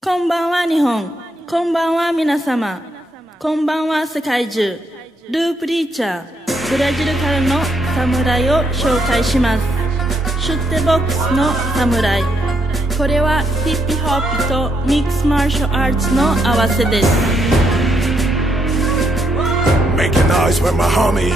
こんばんは日本。こんばんは皆様。こんばんは世界中。ループリーチャー。ブラジルからの侍を紹介します。シュッテボックスの侍。これはヒッピホップとミックスマーシャルアーツの合わせです。Making noise with my homie.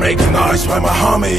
Making noise with my homie.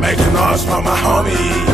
Making noise with my homie.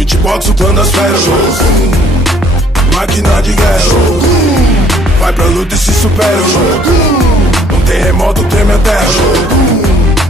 É shootbox o clã das feras. Shogun. Máquina de guerra. Shogun. Vai pra luta e se supera o Shogun. Um terremoto treme a terra. Shogun.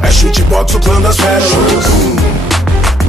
É shootbox o clã das feras. Shogun.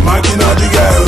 Máquina de guerra.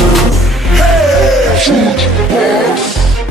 Hey! Chutebox,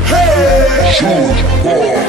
Hey! chutebox,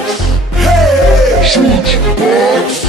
Hey! chutebox,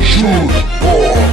chutebox,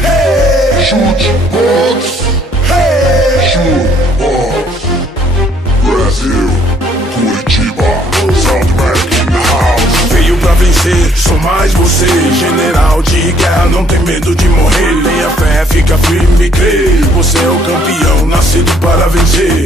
Hey! chutebox, Hey! chutebox. Fica firme e crê. Você é o campeão, nascido para vencer.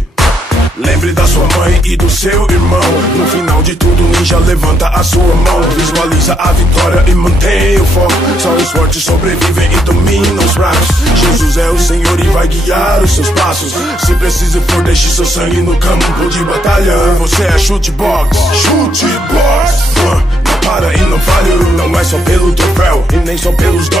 Lembre da sua mãe e do seu irmão. No final de tudo, ninja levanta a sua mão. Visualiza a vitória e mantenha o foco. Só os fortes sobrevivem e dominam os fracos. Jesus é o Senhor e vai guiar os seus passos. Se preciso for, deixe seu sangue no campo de batalha. Você é chutebox, chutebox uh, Não para e não falha Não é só pelo troféu e nem só pelos dólares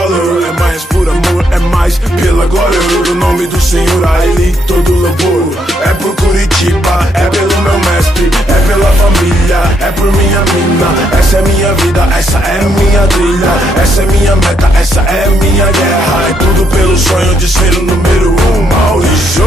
pela glória O nome do Senhor, a Ele todo louvor. É por Curitiba, é pelo meu mestre É pela família, é por minha mina. Essa é minha vida, essa é minha trilha. Essa é minha meta, essa é minha guerra. É tudo pelo sonho de ser o número um Maurício,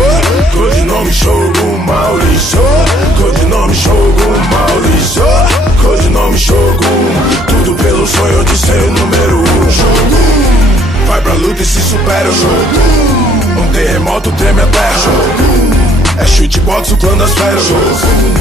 Um terremoto treme a terra Shogun É shootbox o clã das feras Shogun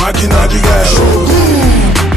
Máquina de guerra Shogun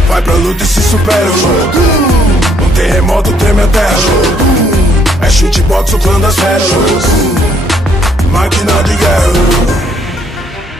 Vai pra luta e se supera o Shogun Um terremoto treme a terra Shogun É shootbox o clã das feras Shogun Máquina de guerra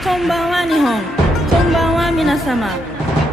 こんばんは日本。こんばんは皆様。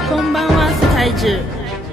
こんばんは世界中。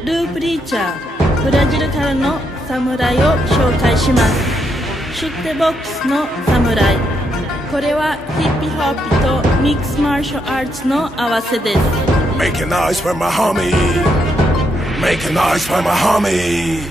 ループリーチャー。ブラジルからの侍を紹介します。 シュッテボックスの侍これはヒッピーホッピーとミックスマーシャルアーツの合わせです Make a noise for my homie Make a noise for my homie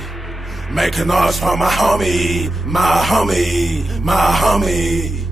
Make a noise for my homie My homie My homie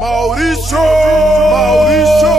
Mauricio Mauricio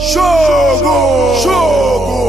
Shogo Shogo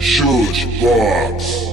Shoot box